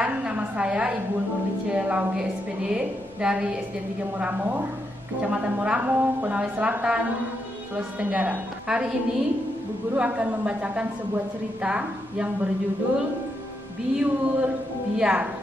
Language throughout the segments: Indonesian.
Saya Ibu Nurlice Lauge SPD dari SD 3 Moramo, Kecamatan Moramo, Konawe Selatan, Sulawesi Tenggara. Hari ini Bu Guru akan membacakan sebuah cerita yang berjudul Biur Biar.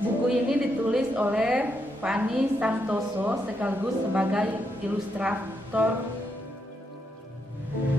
Buku ini ditulis oleh Fani Santoso sekaligus sebagai ilustrator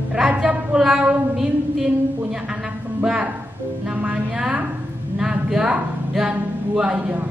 Raja Pulau Mintin punya anak kembar naga, dan buaya.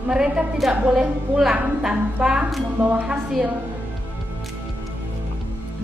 Mereka tidak boleh pulang tanpa membawa hasil.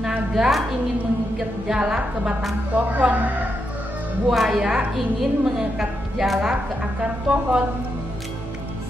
Naga ingin mengikat jala ke batang pohon. Buaya ingin mengikat jala ke akar pohon.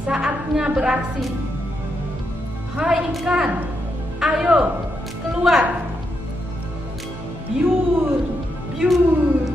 Saatnya beraksi. Hai ikan, ayo keluar biur biur.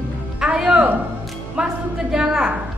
Ayo masuk ke jala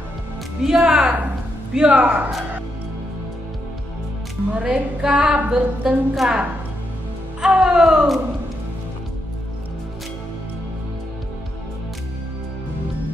biar biar. Mereka bertengkar. Oh.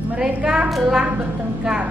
Mereka telah bertengkar.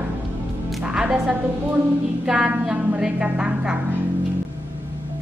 Tak ada satupun ikan yang mereka tangkap.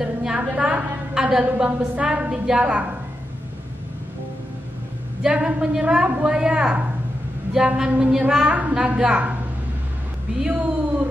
Ternyata ada lubang besar di jalan Jangan menyerah buaya, jangan menyerah naga. Biur,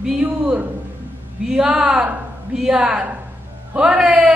biur, biar, biar. Hore!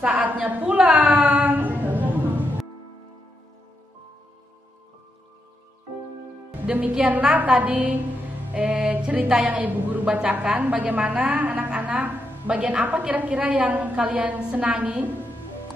Saatnya pulang. Demikianlah tadi eh, cerita yang Ibu Guru bacakan bagaimana anak-anak bagian apa kira-kira yang kalian senangi?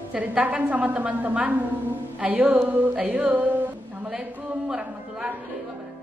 Ceritakan sama teman-temanmu. Ayo, ayo. Assalamualaikum warahmatullahi wabarakatuh.